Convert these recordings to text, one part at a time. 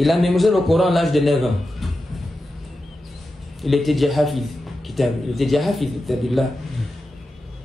Il a mémorisé le Coran à l'âge de 9 ans. Il était déjà hafiz, il était déjà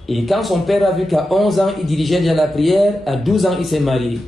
Et quand son père a vu qu'à 11 ans, il dirigeait déjà la prière, à 12 ans, il s'est marié.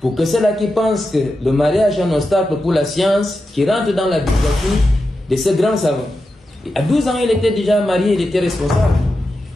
Pour que ceux-là qui pensent que le mariage est un obstacle pour la science, qui rentre dans la bibliothèque de ce grand savant. À 12 ans, il était déjà marié, il était responsable.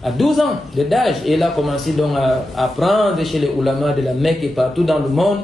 À 12 ans d'âge, il a commencé donc à apprendre chez les ulama de la Mecque et partout dans le monde.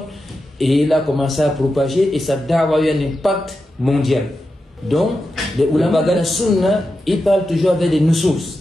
Et il a commencé à propager et ça a eu un impact mondial. Donc, les ulama de la sunna, ils parlent toujours avec des nusus.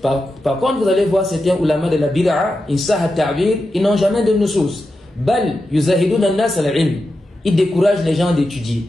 Par, par, contre, vous allez voir certains ulama de la bid'a, ils n'ont jamais de nusus. Bal, Ils découragent les gens d'étudier.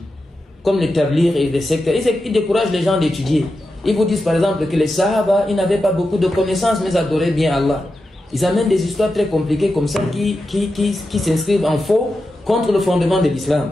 Comme les tablirs et les secteurs. Ils découragent les gens d'étudier. Ils vous disent par exemple que les Sahaba, ils n'avaient pas beaucoup de connaissances, mais ils adoraient bien Allah. Ils amènent des histoires très compliquées comme ça qui, qui, qui, qui s'inscrivent en faux contre le fondement de l'islam.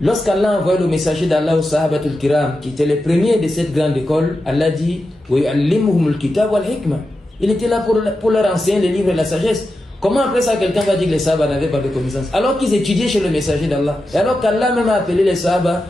Lorsqu'Allah envoie le messager d'Allah au Sahabatul Kiram, qui était le premier de cette grande école, Allah dit Il était là pour, pour leur enseigner les livres et la sagesse. Comment après ça quelqu'un va dire que les Sahaba n'avaient pas de connaissances Alors qu'ils étudiaient chez le messager d'Allah. Et alors qu'Allah même a appelé les Sahaba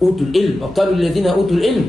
Utul Ilm.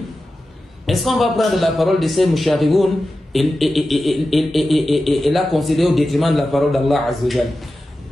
Est-ce qu'on va prendre la parole de ces moucharigoun et, la considérer au détriment de la parole d'Allah Azzawajal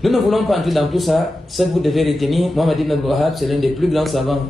Nous ne voulons pas entrer dans tout ça. Ce que vous devez retenir, Mohamed Ibn Wahab, c'est l'un des plus grands savants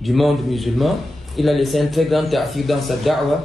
du monde musulman. Il a laissé un très grand ta'fir dans sa da'wa.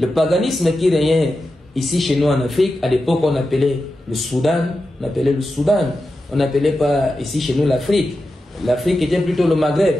Le paganisme qui régnait ici chez nous en Afrique, à l'époque on appelait le Soudan, on appelait le Soudan, on n'appelait pas ici chez nous l'Afrique. L'Afrique était plutôt le Maghreb,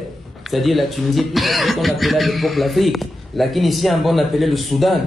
c'est-à-dire la Tunisie, plutôt qu'on appelait à l'époque l'Afrique. La ici on appelait le Soudan.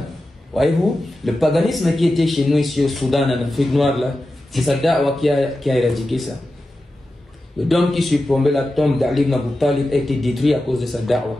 Voyez-vous, le paganisme qui était chez nous ici au Soudan, en Afrique noire, là, c'est sa da'wa qui a, éradiqué ça. Le dôme qui surplombait la tombe d'Ali ibn Talib a été détruit à cause de sa da'wa.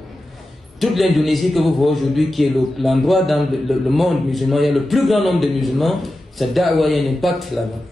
Toute l'Indonésie que vous voyez aujourd'hui, qui est l'endroit dans le, monde musulman, il y a le plus grand nombre de musulmans, sa da'wa a un impact là-bas.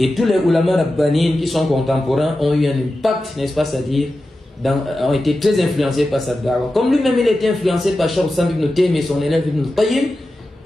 Et tous les ulama rabbanines qui sont contemporains ont eu un impact, n'est-ce pas, c'est-à-dire ont été très influencés par sa da'wah. Comme lui-même, il était influencé par Charles Sam ibn et son élève ibn Tayyib.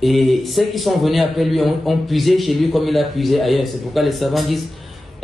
Et ceux qui sont venus après lui ont, puisé chez lui comme il a puisé ailleurs. C'est pourquoi les savants disent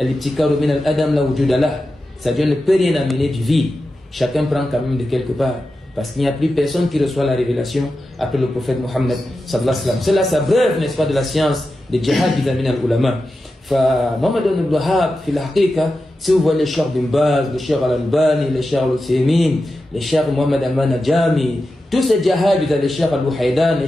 adam la Ça Dieu ne peut rien amener du vide. Chacun prend quand même de quelque part. Parce qu'il n'y a plus personne qui reçoit la révélation après le prophète Mohammed C'est là sa brève, n'est-ce pas, de la science de djihad vis-à-vis ulama فمحمد بن الوهاب في الحقيقة si vous voyez le Cheikh Bin Baz, le Cheikh Al-Albani, le Cheikh Al-Uthaymin, le Cheikh Mohamed Aman Jami, tous ces djihadis, le Cheikh Al-Wuhaydan, le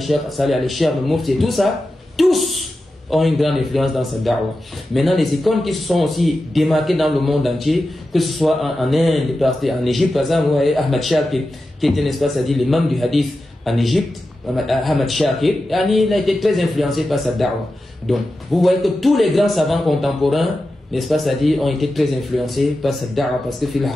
Cheikh Salih Al-Cheikh, le Mufti, tout ça, tous ont une grande influence dans cette da'wah. Maintenant, les icônes qui se sont aussi démarquées dans le monde entier, que ce soit en, en Inde, en Égypte, par exemple, vous voyez Ahmad Shakir, qui était, n'est-ce pas, c'est-à-dire l'imam du hadith en Égypte, Ahmad Shakir, il a été très influencé par cette da'wah. Donc, vous voyez que tous les grands savants contemporains, n'est-ce pas, c'est-à-dire, ont été très influencés par cette da'wah, parce que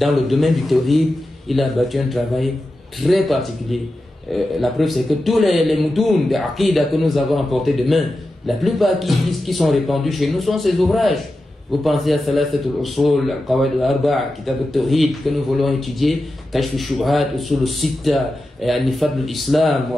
dans le domaine du tawhid, il a battu un travail très particulier. Euh, la preuve, c'est que tous les, les moutons de Aqidah que nous avons emportés de main, la plupart qui, sont répandus chez nous sont ces ouvrages. Vous pensez à Salafatul Usul, Qawad al-Arba, Kitab al-Tawhid, que nous voulons étudier, Kashf al-Shubhat, Usul al-Sitta, Nifad al-Islam,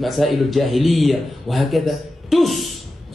Masail al-Jahiliya, tous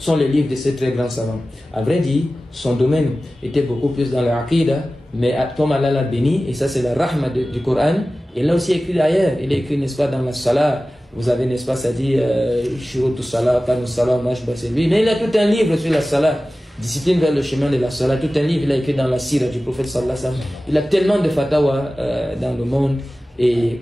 sont les livres de ces très grands savants. À vrai dire, son domaine était beaucoup plus dans l'Aqidah, mais comme Allah l'a béni, et ça c'est la rahma du Coran, il l'a aussi écrit ailleurs. Il est écrit, n'est-ce pas, dans la Salah. Vous avez, n'est-ce pas, ça dit, euh, Shurut Salah, Kanu Salah, c'est lui. Mais il a tout un livre sur la Salah. Discipline vers le chemin de la Salah. Tout un livre, il a écrit dans la Sira du prophète sallallahu alayhi Il a tellement de fatawa euh, dans le monde. Et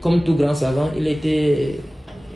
comme tout grand savant, il était,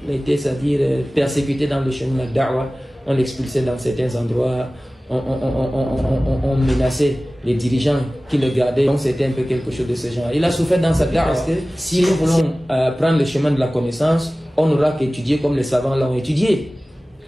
il était c'est-à-dire, euh, persécuté dans le chemin de la da'wah on l'expulsait dans certains endroits, on, menaçait les dirigeants qui le gardaient. Donc c'était un peu quelque chose de ce genre. Il a souffert dans sa place parce que si nous voulons euh, prendre le chemin de la connaissance, on n'aura qu'à étudier comme les savants l'ont étudié.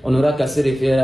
On n'aura qu'à se référer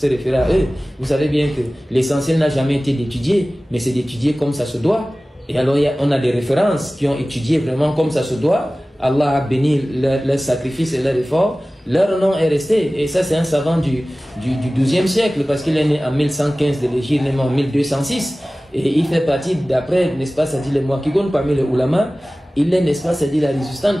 à eux. Vous savez bien que l'essentiel n'a jamais été d'étudier, mais c'est d'étudier comme ça se doit. Et alors on a des références qui ont étudié vraiment comme ça se doit. Allah a béni leur, sacrifice et leur effort, leur nom est resté. Et ça, c'est un savant du, du, du 12e siècle, parce qu'il est né en 1115 de l'Égypte, il est mort en 1206. Et il fait partie, d'après, n'est-ce pas, ça dit les muakikoun parmi les ulama, il est, n'est-ce pas, ça dit la résultante,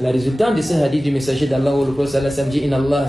la résultante de ce hadith du messager d'Allah où le prophète dit Inna Allah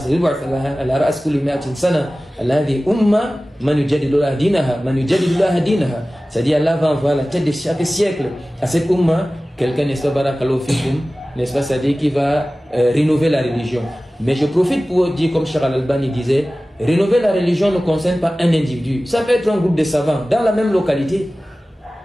ala ra'as kulli mi'atin sana ala hadhihi umma man yujadidu laha dinaha man yujadidu laha dinaha. C'est-à-dire Allah va envoyer la tête de chaque siècle à cette umma quelqu'un n'est-ce pas barakallahu fikum n'est-ce pas dit qui va euh, rénover la religion. Mais je profite pour dire comme Cheikh Al-Albani disait rénover la religion ne concerne pas un individu. Ça peut être un groupe de savants dans la même localité.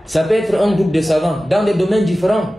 Ça peut être un groupe de savants dans des domaines différents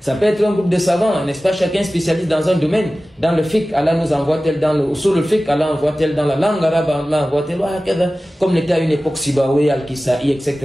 ça peut être un groupe de savants, n'est-ce pas? Chacun spécialiste dans un domaine. Dans le fiqh, Allah nous envoie tel dans le sur le fiqh, Allah envoie tel dans la langue arabe, Allah envoie tel comme l'était à une époque Sibaoué, Al-Kisa'i, etc.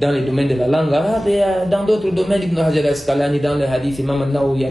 Dans les domaines de la langue arabe et euh, dans d'autres domaines, Ibn Hajar al-Asqalani, dans le hadith, Imam al-Nawawi,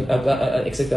etc.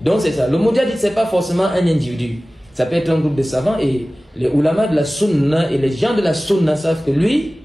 Donc c'est ça. Le ce c'est pas forcément un individu. Ça peut être un groupe de savants et les ulama de la sunna et les gens de la sunna savent que lui,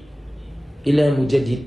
il est un mujadid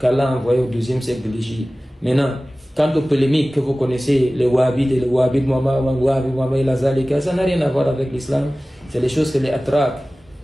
qu'Allah a envoyé au deuxième siècle de l'Égypte. Maintenant, Quant aux polémiques que vous connaissez, les wahhabites et les wahhabites, ça n'a rien à voir avec l'islam. C'est les choses que les Atrak,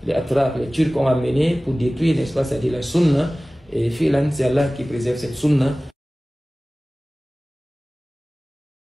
les Atrak, les Turcs ont amenées pour détruire, n'est-ce c'est-à-dire la sunna. Et c'est Allah qui préserve cette sunna.